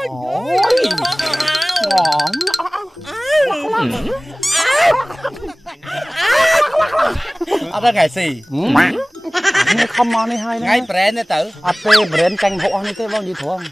អូយងំអត់ថ្ងៃស៊ីនេះខំមកនេះហើយថ្ងៃប្រែនទេទៅអត់ទេប្រេនចាញ់ហុកអស់នេះទេបងនិយាយត្រង់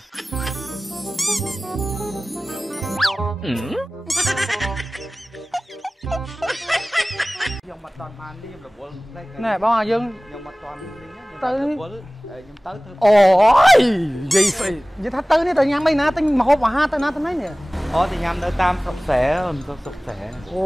ខ្ញុំមិនតន់បានលៀមរវល់ផ្លេចណែបងអាយើងខ្ញុំមិនតន់លៀមខ្ញុំទៅរវល់ ខ្ញុំទៅធ្វើអូយនិយាយស្អីនិយាយថាទៅនេះទៅញ៉ាំអីណាទិញម្ហូបអាហារទៅណាទៅណីនេះអូទៅញ៉ាំនៅតាមស្រុកស្រែអូនស្រុកស្រែអូ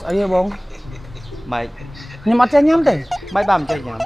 ស្អីហ៎បងម៉េចខ្ញុំអត់ចេះញ៉ាំទេម៉េចបានមិនចេះញ៉ាំ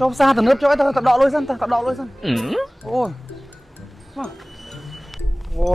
ចូលផ្សារទំនើបចូលអីទៅទៅដកលុយសិនទៅទៅដកលុយសិនអូយមកអូ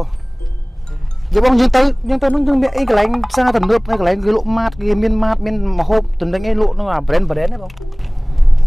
យបងយើងទៅយើងទៅនោះយើងមានអីកន្លែងផ្សារទំនើបអីកន្លែងគេលក់ម៉ាតគេមានម៉ាតមានម្ហូបទំនិញអីលក់នោះអា brand brand ហ្នឹងបង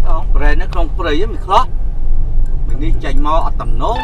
អូប្រែននៅក្នុង ព្រៃហ្នឹងមិនខ្លោះមីនេះចេញមកអត់តំណង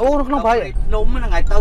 អូនៅក្នុងប្រៃភ្នំហ្នឹងថ្ងៃទៅ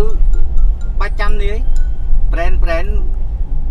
បាច់ចាំនេះប្រែនប្រែន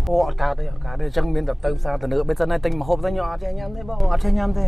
អូអត់កើតទេអត់កើតទេអញ្ចឹងមានតែទៅផ្សារទំនើបមិនសិនហើយទិញម្ហូបទៅខ្ញុំអត់ចេះញ៉ាំទេបងអត់ចេះញ៉ាំទេ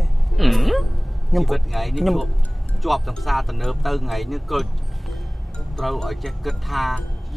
ខ្ញុំជីវិតថ្ងៃនេះខ្ញុំជាប់ជាប់ទាំងផ្សារទំនើបទៅថ្ងៃនេះក៏ត្រូវឲ្យចេះគិតថា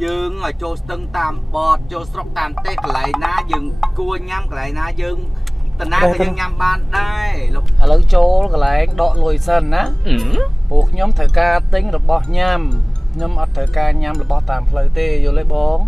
យើងឲ្យចូលស្ទឹងតាមបតចូលស្រុកតាមប្រទេសកន្លែងណាយើងគួរញ៉ាំកន្លែងណាយើង តាណាក៏យើងញ៉ាំបានដែរលោកឥឡូវចូលកន្លែងដកលុយសិនណាពួកខ្ញុំត្រូវការទិញរបស់ញ៉ាំខ្ញុំអត់ត្រូវការញ៉ាំរបស់តាមផ្លូវទេយល់ទេបង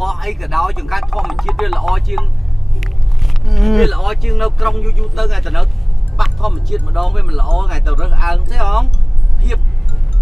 បោះអីក៏ដោយចង្កាត់ធម្មជាតិវាល្អជាងវាល្អជាងនៅក្រុងយូរយូរទៅថ្ងៃទៅនៅបាក់ធម្មជាតិម្ដងវាមិនល្អថ្ងៃទៅរើសអើងទេហងភាព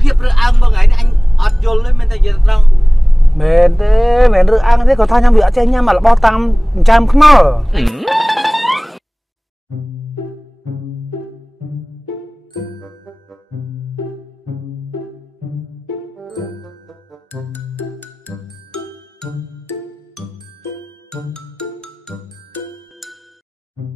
ភាពរើសអើងបងថ្ងៃនេះអញអត់យល់ទេមែនតែនិយាយត្រង់មែនទេមែនឬអាំងទេគាត់ថាខ្ញុំវាអត់ចេះញ៉ាំអារបស់តាមចិញ្ចើមខ្នុរពេល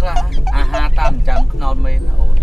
ខ្លះអាហារតាមចិញ្ចឹមខ្នល់មែនណាអូន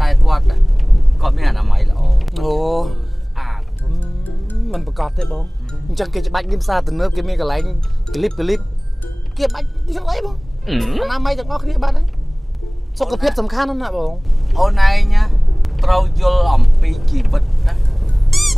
តែគាត់គាត់មានអនាម័យល្អអូស្អាតមិនប្រកាសទេបងអញ្ចឹងគេច្បាច់មានផ្សារទំនើបគេមានកន្លែងក្លីបក្លីបគេបាច់យ៉ាងអីបងអនាម័យទាំងអស់គ្នាបាត់ហើយសុខភាពសំខាន់ណាស់ណាបងអូនឯងណាត្រូវយល់អំពីជីវិតណា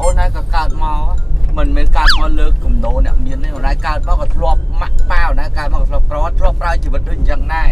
អូនឯងក៏កើតមក មិនមែនកើតមកលើកកំណោអ្នកមានទេអូនឯងកើតមកក៏ធ្លាប់ម៉ាក់ប៉ាអូនឯងកើតមកក៏ធ្លាប់ប្រធ្លាប់ប្រើជីវិតដូចអញ្ចឹងដែរ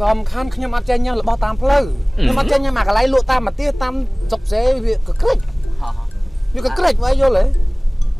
សំខាន់ខ្ញុំអត់ចេះញ៉ាំរបស់តាមផ្លូវខ្ញុំអត់ចេះញ៉ាំអាកន្លែងលក់តាមមាទាតាមសុកសេវាក៏ក្រិចហោះវាក៏ក្រិចបើយល់ទេ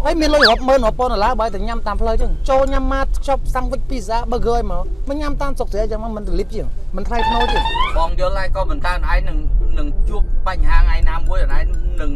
ហើយមានលុយរាប់ម៉ឺនរាប់ពាន់ដុល្លារបើតែញ៉ាំតាមផ្លូវចឹងចូលញ៉ាំម៉ាតខ្ចប់សាំងវិចពីហ្សាប៊ឺហ្គឺឲ្យមកមិនញ៉ាំតាមសុកសេចឹងមកមិនទលិបជាងមិនថ្លៃថ្នូរជាងបងយល់ហើយក៏មិនតានឯងនឹងនឹងជួបបញ្ហាថ្ងៃណាមួយអូនឯងនឹង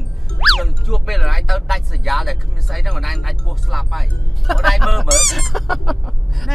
នឹងជួបពេលអូនឯងទៅដាច់សញ្ញាដែលគ្មានស្អីហ្នឹងអូនឯងដាច់ពោះស្លាប់ហើយអូនឯងមើលមើល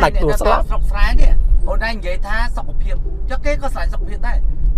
ដាច់ពោះស្លាប់ស្រុកស្រែនេះអូនឯងនិយាយថាសុខភាពចុះគេក៏ស្រឡាញ់សុខភាពដែរ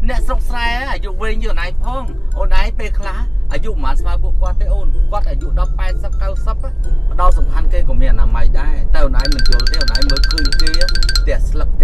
អ្នកស្រុកស្រែអាយុវែងជាងអូនឯងផងអូនឯងពេលខ្លះអាយុប្រហែលស្មើពួកគាត់ទេអូនគាត់អាយុដល់80 90ម្ដងសំខាន់គេក៏មានអនាម័យដែរតែអូនឯងមិនយល់ទេអូនឯងមើលឃើញគេផ្ទះ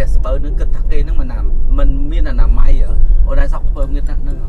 ស្លឹកផ្ទះស្បូវនឹងគិតថាគេនឹងមិនណាមិនមានអនាម័យហ៎អូនឯងសក់ខ្ពើមគេថាហ្នឹងហ៎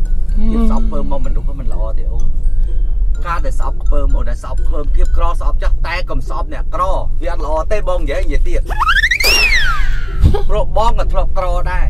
ភាពសក់ខ្ពើមមកមនុស្សក៏មិនល្អទេអូនការដែលស្អប់ខ្ពើមអូនដែលស្អប់ខ្ពើមភាពក្រស្អប់ចាស់តែកុំស្អប់អ្នកក្រវាអត់ល្អទេបងនិយាយនិយាយទៀតព្រោះបងក៏ធ្លាប់ក្រដែរ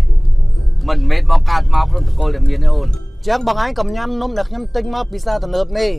មិនមែនបងកើតមកក្នុងតកូលដែលមានទេអូនចឹងបងឯងកុំញ៉ាំនំដែលខ្ញុំទិញមកពីផ្សារទំនើបនេះ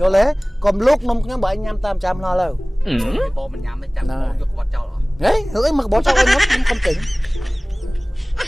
យល់ទេកុំលូកនំខ្ញុំបើឯងញ៉ាំតាមចាំឡោទៅបងមិនញ៉ាំទេចាំបងយកក្បត់ចោល អស់ហេហឺអីមកបោះចោលឲ្យខ្ញុំខ្ញុំខំទិញ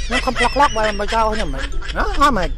ខ្ញុំខំផ្លក់ផ្លក់បើមកចោលខ្ញុំមិនណាហ៎ម៉េច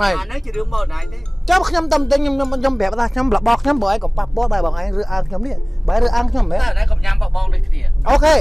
ម៉េចអានេះជារឿងមកណៃទេចាំខ្ញុំតែទិញខ្ញុំខ្ញុំខ្ញុំប្រាប់ថាខ្ញុំរបស់ខ្ញុំបើឯងកុំប៉ះពាល់បែរបងឯងឬអាងខ្ញុំនេះបែរឬអាងខ្ញុំមែនតែណៃកុំញ៉ាំបបងដូចគ្នាអូខេ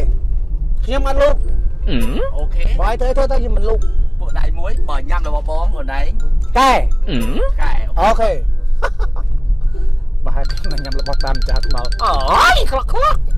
ខ្ញុំអត់លូកអូខេបើឯងទៅទៅទៅខ្ញុំមិនលូកពួកដៃមួយបើញ៉ាំរបស់បងអូនឯងកែកែអូខេបើឯងខ្ញុំញ៉ាំរបស់តាមចាត់មកអូយខ្លាក់ខ្លាក់មាន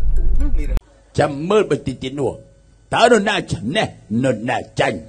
ចាំមើលបើតិចទៀតនោះតើនរណាឆណេះនរណាចាញ់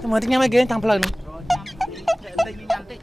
តែមើលទីញ៉ាំអីគេតាមផ្លូវនោះតិចញ៉ាំតិ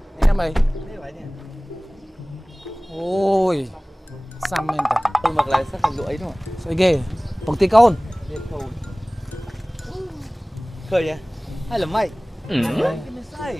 ចញ៉ាំអីនេះហើយនេះអូយសាំមែនតាចូលមកកន្លែងសិនទៅលក់អីនោះស្អីគេបង្ទីកូននេះខូនឃើញហ៎ហើយល្មិចគេមានស្អី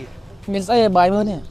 មានស្អីឲ្យបាយមើលនេះ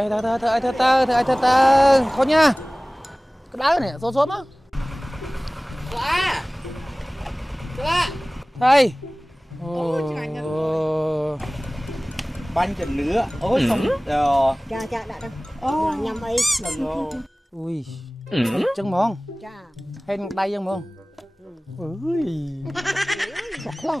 មើលមើលមើលមើលទីតាំងនេះមិនសមដែរហើយធ្វើម៉េចបើគាត់លក់អញ្ចឹងហើយធ្វើម៉េចធ្វើអីទៅទៅធ្វើអីទៅទៅធ្វើអីទៅទៅខុញណាក្តៅនេះសូនសូនមកក្លាក្លាហើយអូឆ្ងាញ់ណាស់បាញ់ជំនឿអូយសុំអចាចាដាក់ទៅអូញ៉ាំអីដឹងអូអុយចឹងហ្មងចាហេតុនឹងដៃចឹងហ្មងអើយខ្លោះខ្លោះ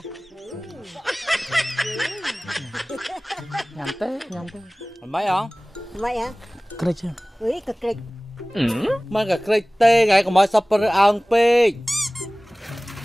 ញ៉ាំទេញ៉ាំទេមិនម៉េចអងម៉េចហ៎ក្រិចចឹងអុយក៏ក្រិចមិនក៏ក្រិចទេថ្ងៃកុំឲ្យសពព្រឺអើងពេក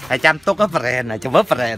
ហើយចាំទុកក៏ប្រែនចាំមើលប្រែន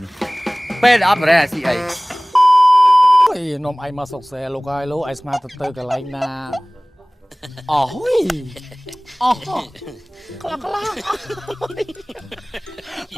ពេលអត់ប្រែនអាស៊ីអីអីនំឯងមកសុកសែលោកហើយលោកឯងស្មាទៅទៅកន្លែងណាអោហុយ អោក្លាក់ក្លាក់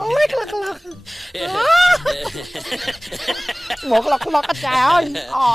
អូយក្លាក់ក្លាក់មកក្លាក់ក្លាក់កាចាយអូ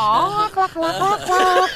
ក្លាក់ក្លាក់ក្លាក់ក្លាក់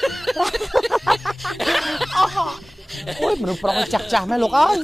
អូយមនុស្សប្រុសចាស់ចាស់មែនលោកអើយ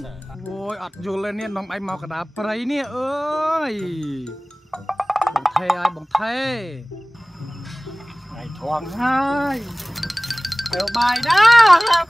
អូយអត់យល់ទេនេះនំឯងមកកដាព្រៃនេះអើយបងថេអើយបងថេ ngày thoáng hai Đều bài đó, là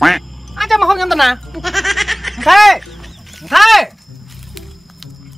bài na mày ơi Hử? Ai cho mà không nhầm tình à? Thế Thế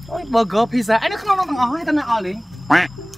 Ôi, burger pizza, anh nó không nó thằng ói tên là ói liền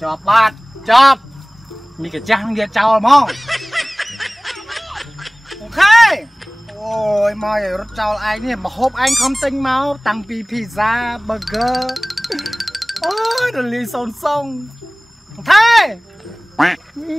Chọp bát, chọp Mì cái trang kia chào mong Thế Ôi, mời rút chào anh nè, mà hộp anh không tinh máu Tăng pi pizza, burger អូយរលីសូនសុងថែ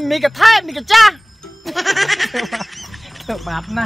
មីកថែមីកចាស់ទៅបាត់ណា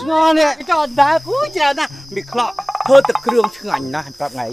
ឆ្ងល់នេះចោលដើរគូច្រើនណាស់មីក្លក់ធ្វើទឹកគ្រឿងឆ្ងាញ់ណាស់ប្រាប់ថ្ងៃ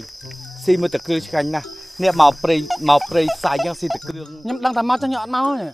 ស៊ីមើលទឹកគ្រឿងឆ្ងាញ់ណាស់នេះមកព្រៃមកព្រៃផ្សាយយ៉ាងស៊ីទឹកគ្រឿងខ្ញុំដឹងតែមកចង់យកអត់មកនេះ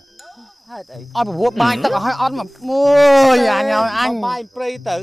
ហេតុអីអត់ប្រវត្តិបាយទឹកឲ្យអត់មកមួយអញឲ្យអញបាយព្រៃទៅ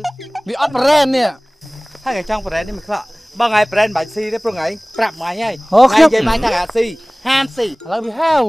វាអត់ប្រេននេះហើយក៏ចង់ប្រែននេះមិនខ្លក់បើថ្ងៃប្រែនបាច់ស៊ីទេព្រោះថ្ងៃប្រាប់ម៉ាញ់ហើយអូខ្ញុំនិយាយម៉ាញ់ថាអាស៊ីហាមស៊ីឥឡូវវាហាវ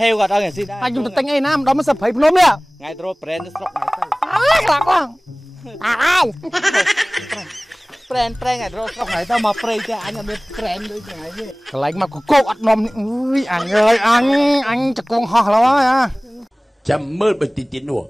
ហេវក៏ដល់ថ្ងៃស៊ីដែរហើយខ្ញុំទៅទិញអីណាមិនដល់មកសភ័យភ្នំនេះថ្ងៃត្រោប្រែនទៅស្រុកថ្ងៃទៅ អើយខ្លាក់ខ្លាំងអើយប្រែនប្រែនថ្ងៃត្រោស្រុកថ្ងៃទៅមកព្រៃទេអញអត់មានប្រែនដូចថ្ងៃនេះកន្លែងមកកកោកអត់នំនេះអើយអញអើយអញអញចកងហោះឡើយអាចាំមើលបើតិចទៀតនោះ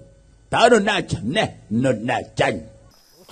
តើនរណាឈ្នះនរណាចាញ់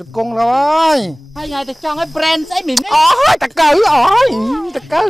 ចកងឡើយហើយថ្ងៃទៅចង់ឲ្យប្រែនស្អីមីនេះអូយតកៅអូយតកៅ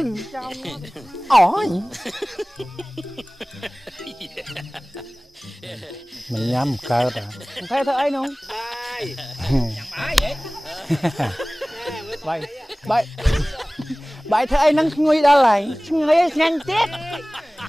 អូយ មិនញ៉ាំកើតអាតែធ្វើអីនោះហើយញ៉ាំបាយហ៎បាយបាយបាយធ្វើអីនឹងឈ្ងុយដល់ហើយឈ្ងុយឆ្ងាញ់ទៀត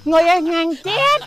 ឈ្ងុយឲ្យឆ្ងាញ់ទៀត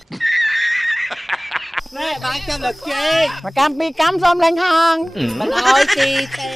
ណែបាយចាំលើជេកមកកម្មពីរកម្មសុំលេងហងមិនអោយស៊ីទេ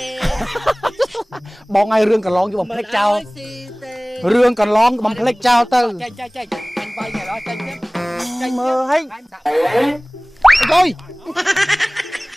បងឲ្យរឿងកន្លងយកបំភ្លេចចោលស៊ីទេរឿងកន្លងបំភ្លេចចោលទៅចេញចេញចេញអញបាយថ្ងៃដល់ចេញទៀតចេញមើលឲ្យបាញ់ដាក់ អុយ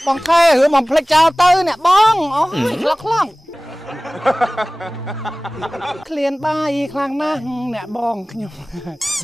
បងថែរឿងបំភ្លេចចោលទៅអ្នកបងអូយខ្លោះខ្លោះ ក្លៀនបាយខ្លាំងណាស់អ្នកបងខ្ញុំ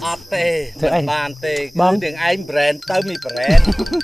អត់ទេធ្វើអីបានទេបងគឺទាំងឯង brand ទៅមី brand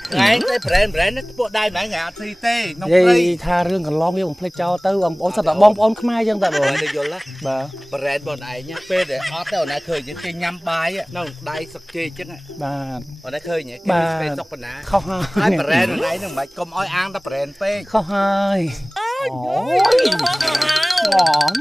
ថ្ងៃទៅ brand brand នេះពួកដៃម្ល៉េះថ្ងៃអត់ស៊ីទេក្នុងនិយាព្រៃយថារឿងកន្លងវាបំភ្លេចចោលទៅបងប្អូនសិតតែបងប្អូនខ្មែរចឹងតែបងហើយទៅយល់ណាបាទ brand បងឯងណាពេលដែលអត់ទៅអូនឯងឃើញយើងគេញ៉ាំបាយនៅដៃសឹកជេកចឹងបាទអូនឯងឃើញទេគេបាទមានស្ពេសុកប៉ុណ្ណាខុសហើហើយយ brand ខ្លួនឯងហ្នឹងមិនបាច់កុំឲ្យអាងតែ brand ពេកខុសហើយអូយ ហម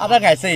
អត់ដល់ថ្ងៃស៊ី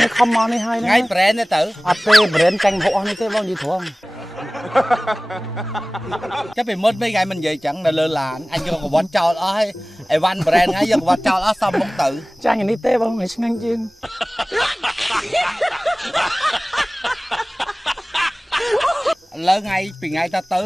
នេះខំមកនេះហើយថ្ងៃ brand នេះទៅអត់ទេប្រេនចាញ់ហុកអស់នេះទេបងនិយាយត្រង់ចាំពីមុនមិនថ្ងៃមិននិយាយចឹងនៅលើឡានអញយកកង្វត់ចោលអស់ហើយអីវ៉ាន់ brand ថ្ងៃយកកង្វត់ចោលអស់សំមុខទៅចាញ់អានេះទេបងមិនឆ្ងាញ់ជាងឥឡូវថ្ងៃពីថ្ងៃតទៅ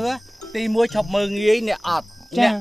ទី1ឈប់មើងងាយអ្នកអត់ចាអ្នក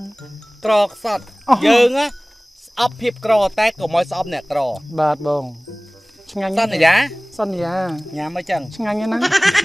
ក្រខ្សត់អស់យើងណាស្អប់ភាពក្រតែកុំឲ្យស្អប់អ្នកក្របាទបងឆ្ងាញ់សន្យាសន្យាញ៉ាំអីចឹងឆ្ងាញ់ណាស់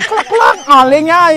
ខ្លាក់ខ្លាក់អស់លេងហើយ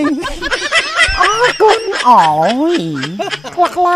អើគុណអូយខ្លាក់ខ្លា